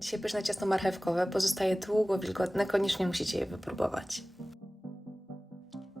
Dzisiaj pyszne ciasto marchewkowe, pozostaje długo wilgotne, koniecznie musicie je wypróbować.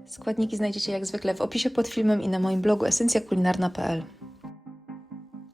Składniki znajdziecie jak zwykle w opisie pod filmem i na moim blogu esencjakulinarna.pl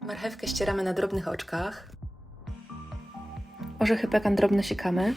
Marchewkę ścieramy na drobnych oczkach. Orzechy pekan drobno siekamy.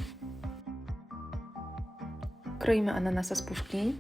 Kroimy ananasa z puszki.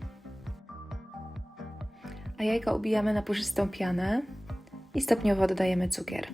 A jajka ubijamy na puszystą pianę i stopniowo dodajemy cukier.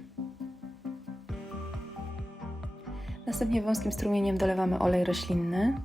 Następnie wąskim strumieniem dolewamy olej roślinny.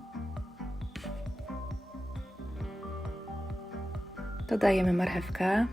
Dodajemy marchewkę,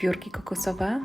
wiórki kokosowe,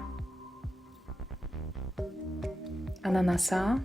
ananasa,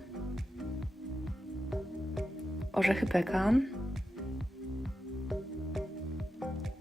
orzechy pekan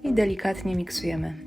i delikatnie miksujemy.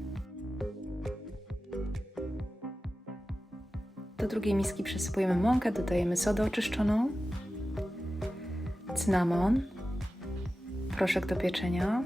Do drugiej miski przysypujemy mąkę, dodajemy sodę oczyszczoną, cynamon, proszek do pieczenia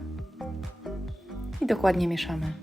i dokładnie mieszamy.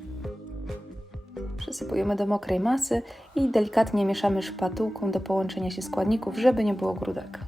Przysypujemy do mokrej masy i delikatnie mieszamy szpatułką do połączenia się składników, żeby nie było grudek.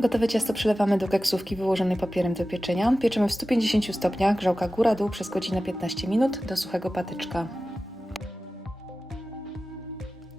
Gotowe ciasto przelewamy do keksówki wyłożonej papierem do pieczenia. Pieczemy w 150 stopniach, grzałka góra-dół przez godzinę 15 minut do suchego patyczka.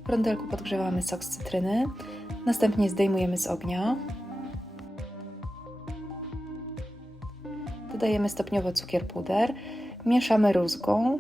W rondelku podgrzewamy sok z cytryny, następnie zdejmujemy z ognia. Dodajemy stopniowo cukier puder, mieszamy rózgą,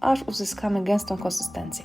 aż uzyskamy gęstą konsystencję.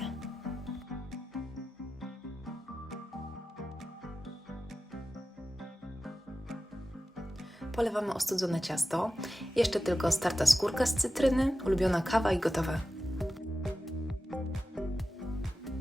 Polewamy ostudzone ciasto. Jeszcze tylko starta skórka z cytryny, ulubiona kawa i gotowe.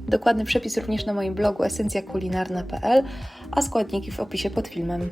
Dokładny przepis również na moim blogu esencjakulinarna.pl, a składniki w opisie pod filmem.